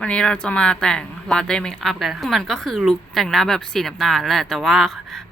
วันนี้เราจะมาแต่งลาเต้เมคอัพกันนะคะมันก็คือลุคแต่งหน้าแบบสีน้ำตาลแหละ แต่ว่า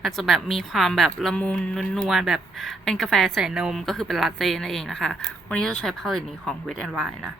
มันจะแบบมีความแบบละมุนนวลๆแบบเป็นกาแฟใส่นมก็คือเป็นลาเต้นั่นเองนะคะ วันนี้จะใช้พาเลตนี้ของ Wet n Wild นะ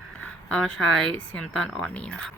เราใช้สีน้ำตาลอ่อนนี้นะคะ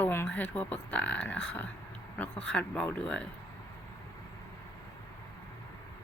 ลงให้ทั่วเปลือกตานะคะ แล้วก็คัดเบาด้วย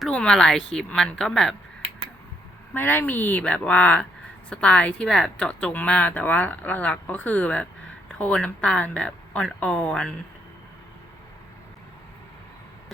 ดูมาหลายคลิปมันก็แบบไม่ได้มีแบบว่า สไตล์ที่แบบเจาะจงมาก แต่ว่าหลักๆก็คือแบบโทนน้ำตาลแบบอ่อนๆ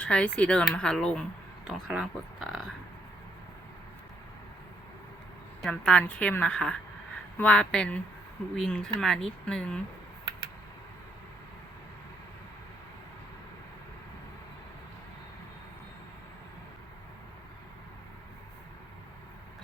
ใช้สีเดิมนะคะลงตรงข้างล่างเปลือกตา น้ำตาลเข้มนะคะ ว่าเป็นวิงขึ้นมานิดนึง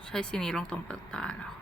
ใช้สีนี้ลงตรงเปลือกตานะคะ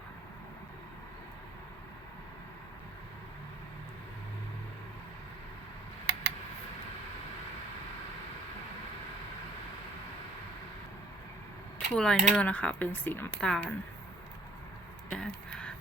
ทูไลเนอร์นะคะ เป็นสีน้ำตาล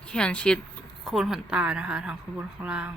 เขียนชิดโคนขนตานะคะ ทั้งข้างบนข้างล่าง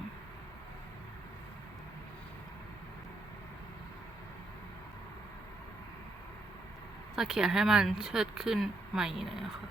จะเขียนให้มันเชิดขึ้นใหม่หน่อยนะคะ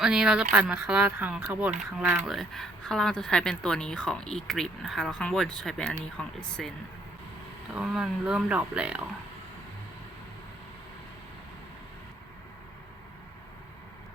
วันนี้เราจะปั่นมาคาร่าทั้งข้างบนข้างล่างเลย ข้างล่างจะใช้เป็นตัวนี้ของ e grip นะคะแล้วข้างบนจะใช้เป็นอันนี้ของ Essence แต่ว่ามันเริ่มดรอปแล้ว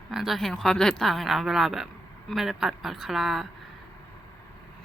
มันจะเห็นความแตกต่างนะเวลาแบบไม่ได้ปัดปัดคาร่า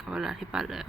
กับเวลาที่ปัดเลย